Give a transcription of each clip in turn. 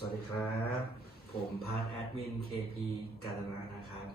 สวัสดีครับ ผมพัทแอดมิน KP กาญนานะครับ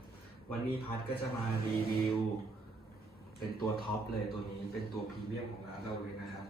วันนี้พัทก็จะมารีวิว เป็นตัวท็อปเลยตัวนี้เป็นตัวพรีเมียมของร้านเราเลยนะครับ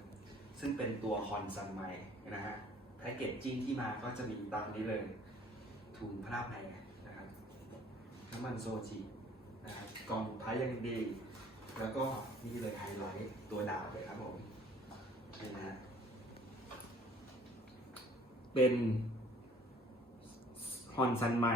ซึ่งเป็นตัวฮอนซันไมนะฮะแพ็กเกจจิ้งที่มาก็จะมีตามนี้เลย ถุงพระแพรนะครับน้ำมันโซจินะครับกล่องท้ายยังดี แล้วก็นี่เลยไฮไลท์ตัวดาวเลยครับผมนี่นะฮะเป็น ฮอนซันไม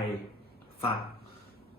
ฝัก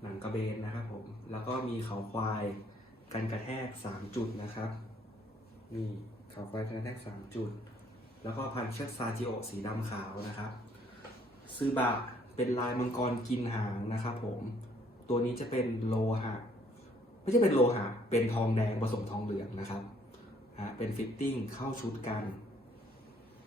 หนังกระเบนนะครับผม แล้วก็มีเขาควายกันกระแทก 3 จุดนะครับนี่เขาควายกันกระแทก 3 จุด แล้วก็พันเชือกซาจิโอสีดำขาวนะครับซือบะเป็นลายมังกรกินหางนะครับผม ตัวนี้จะเป็นโลหะ ไม่ใช่เป็นโลหะ เป็นทองแดงผสมทองเหลืองนะครับฮะเป็นฟิตติ้งเข้าชุดกัน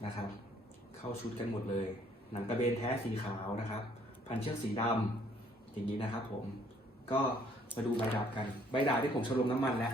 นะครับ เข้าชุดกันหมดเลย หนังกระเบนแท้สีขาวนะครับ พันเชือกสีดำอย่างนี้นะครับผมก็มาดูใบดาบกัน ใบดาบที่ผมชลมน้ำมันแล้ว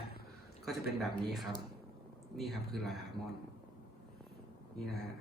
ก็จะเป็นแบบนี้ครับ นี่ครับคือลายฮาร์มอนนี่นะฮะ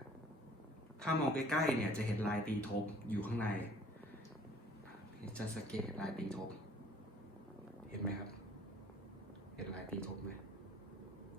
ถ้ามองใกล้ๆเนี่ยจะเห็นลายตีทบอยู่ข้างในจะสงเกตลายตีทบ เห็นไหมครับ เห็นลายตีทบไหม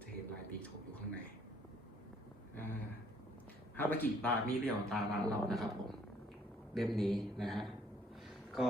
จะเห็นลายตีทบอยู่ข้างใน ฮาบากิตามีเรียวตาร้านเรานะครับผมเล่มนี้นะฮะก็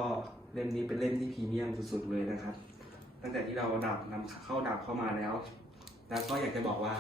เล่มนี้เป็นเล่มที่พรีเมียมสุดๆเลยนะครับ ตั้งแต่ที่เราดับนำเข้าดับเข้ามาแล้ว แล้วก็อยากจะบอกว่า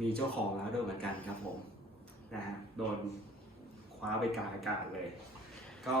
มีเจ้าของแล้วด้วยเหมือนกันครับผมนะฮะโดนคว้าไปกลางอากาศเลย ก็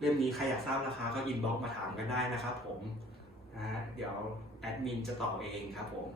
เล่มนี้ใครอยากทราบราคาก็อินบ็อกมาถามกันได้นะครับผมนะฮะเดี๋ยวแอดมินจะตอบเองครับผม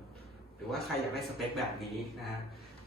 หรือว่าใครอยากได้สเปคแบบนี้นะฮะ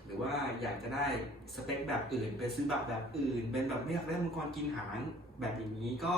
หรือว่าอยากจะได้สเปคแบบอื่นเป็นซื้อแบบแบบอื่น เป็นแบบไม่อยากได้มังกรกินหางแบบอย่างนี้ก็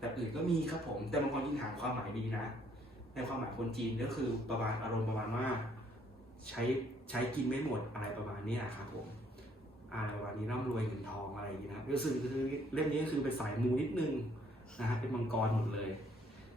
แบบอื่นก็มีครับผมแต่มังกรกินหางความหมายดีนะ ในความหมายคนจีนก็คือประมาณอารมณ์ประมาณว่าใช้ใช้กินไม่หมดอะไรประมาณนี้ยครับผมอะไรประมาณนี้ร่ำรวยเงินทองอะไรอย่างนี้นะครับรู้สึกคือเล่มนี้ก็คือเป็นสายมูนิดนึงนะฮะเป็นมังกรหมดเลย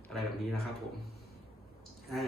อะไรแบบนี้นะครับผมอ่า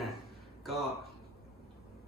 ก็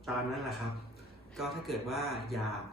ตามนั้นแหละครับ ก็ถ้าเกิดว่าอยาก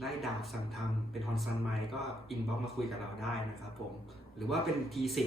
ได้ดาบสั่งทำเป็นฮอนซันไมก็อินบ็อกมาคุยกับเราได้นะครับผม หรือว่าเป็น T10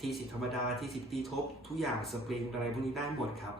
T10 ธรรมดา T10 ตีทบ ทุกอย่างสปริงอะไรพวกนี้ได้หมดครับ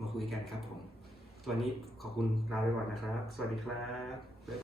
มาคุยกันครับผม วันนี้ขอบคุณลาไปก่อนนะครับ สวัสดีครับ